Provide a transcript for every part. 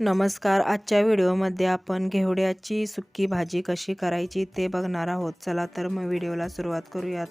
नमस्कार. आजच्या व्हिडिओमध्ये आपण घेवड्याची सुक्की भाजी कशी करायची ते बघणार आहोत. चला तर मग व्हिडिओला सुरुवात करूयात.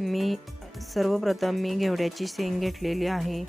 मी सर्वप्रथम मी घेवड्याची शेंग घेतलेली आहे.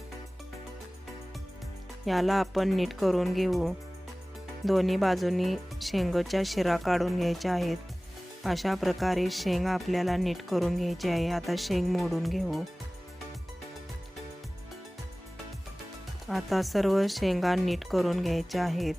याला आपण नीट करून घेऊ. दोन्ही बाजूनी शेंगच्या शिरा काढून घ्यायच्या आहेत. अशा प्रकारे शेंग आपल्याला नीट करून घ्यायची आहे. आता शेंग मोडून घेऊ. आता सर्व शेंगा नीट करून घ्यायच्या आहेत.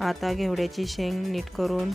आता घेवड्याची शेंग नीट करून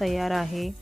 तयार आहे.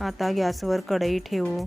आता गॅसवर कढई ठेवू.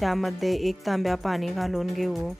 त्यामध्ये एक तांब्या पाणी घालून घेऊ.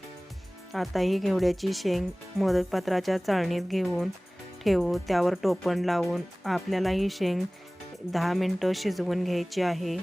आता ही घेवड्याची शेंग मोदकपात्राच्या चाळणीत घेऊन ठेवू. त्यावर टोपण लावून आपल्याला ही शेंग दहा मिनटं शिजवून घ्यायची आहे.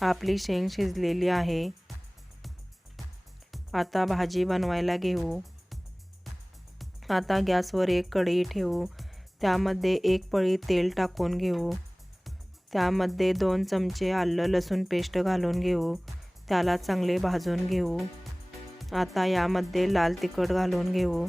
आपली शेंग शिजलेली आहे. आता भाजी बनवायला घेऊ. आता गॅसवर एक कढई ठेवू. त्यामध्ये एक पळी तेल टाकून घेऊ. त्यामध्ये दोन चमचे आलं लसूण पेस्ट घालून घेऊ. त्याला चांगले भाजून घेऊ. आता यामध्ये लाल तिखट घालून घेऊ.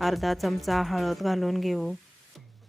अर्धा चमचा हळद घालून घेऊ.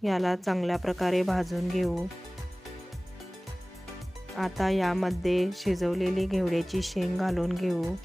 याला चांगल्या प्रकारे भाजून घेऊ. आता यामध्ये शिजवलेली घेवड्याची शेंग घालून घेऊ.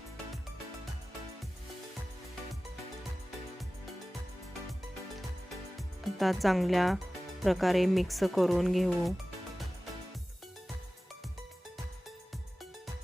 आता चांगल्या प्रकारे मिक्स करून घेऊ.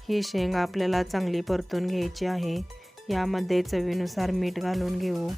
ही शेंग आपल्याला चांगली परतून घ्यायची आहे. यामध्ये चवीनुसार मीठ घालून घेऊ.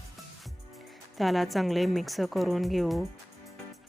त्याला चांगले मिक्स करून घेऊ.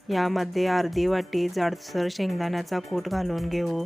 यामध्ये अर्धी वाटी जाडसर शेंगदाण्याचा कूट घालून घेऊ.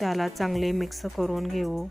त्याला चांगले मिक्स करून घेऊ.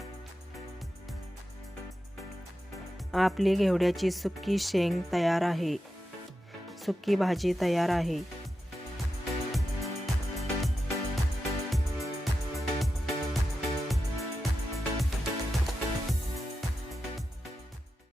आपली घेवड्याची सुक्की शेंग तयार आहे. सुकी भाजी तयार आहे.